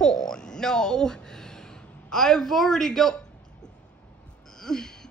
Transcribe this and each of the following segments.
Oh no. I've already got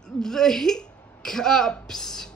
the hiccups.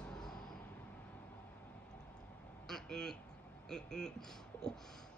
Mm.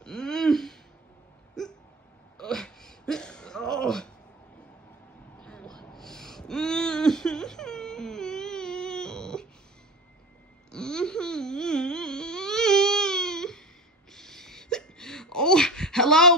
Oh.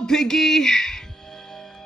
Hello, Piggy.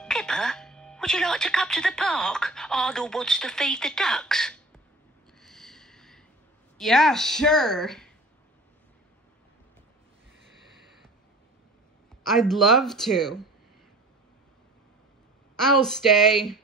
Kipper, would you like to come to the park? Arnold wants to feed the ducks. Yeah, sure. I'd love to. I'll stay.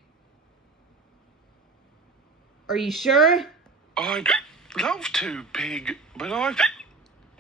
Are you sure? I'd love to, Pig, but I've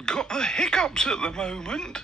got the hiccups at the moment.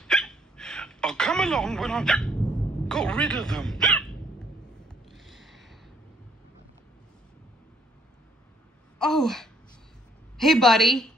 I'll come along when I've got rid of them. Oh, hey, buddy.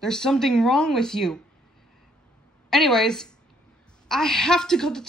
There's something wrong with you. Anyways, I have to go to.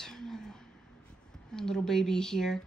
My little baby here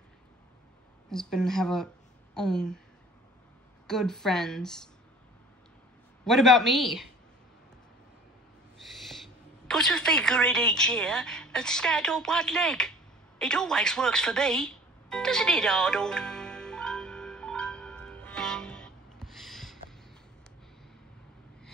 has been have a own good friends. What about me? Put a finger in each ear and stand on one leg. It always works for me. Doesn't it, Arnold?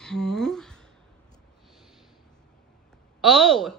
Hmm? Oh.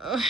Ugh.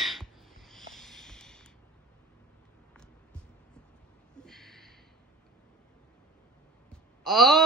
Oh.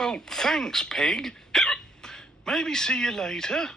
Well, thanks, Pig. Maybe see you later.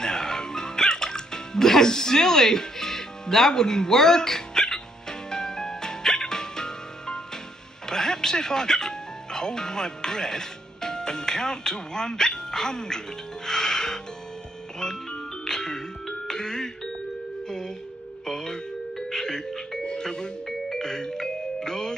No. That's silly. That wouldn't work. Perhaps if I hold my breath and count to 100. One, two, three, seven, eight, nine,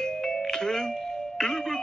ten, eleven,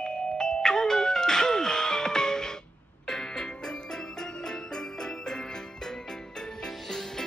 twelve.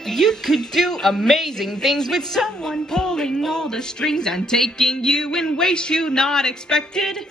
You could do amazing things with someone pulling all the strings and taking you in ways you not expected.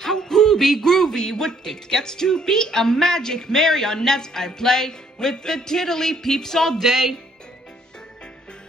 How hooby groovy would it gets to be a magic marionette I play with the tiddly peeps all day.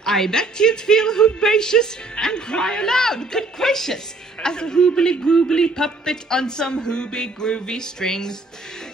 I bet you'd feel hoobacious and cry aloud, good gracious, as a hoobly groobly puppet on some hooby groovy strings.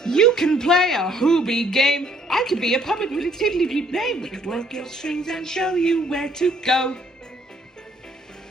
You can play a hooby game. I could be a puppet with a tiddly peep name. We could work your strings and show you where to go.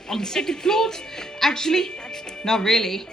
On the second floors? Actually, not really.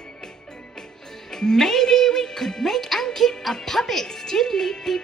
Maybe we could make and keep a puppet's tiddly peep.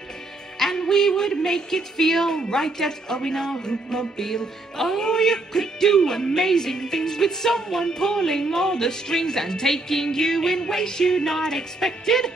We would make it feel right at oh in our Hoobmobile. Oh, you could do amazing things with someone pulling all the strings and taking you in ways you not expected.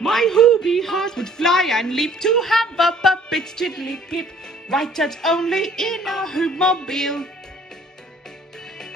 My hooby heart would fly and leap to have a puppet's tiddly peep. Right at only in our Hoobmobile.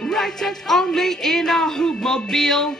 Right at only in our Hoobmobile.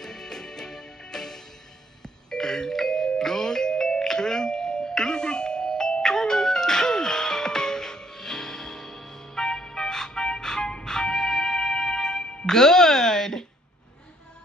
Good.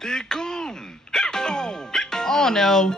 They're gone. Oh. Oh no.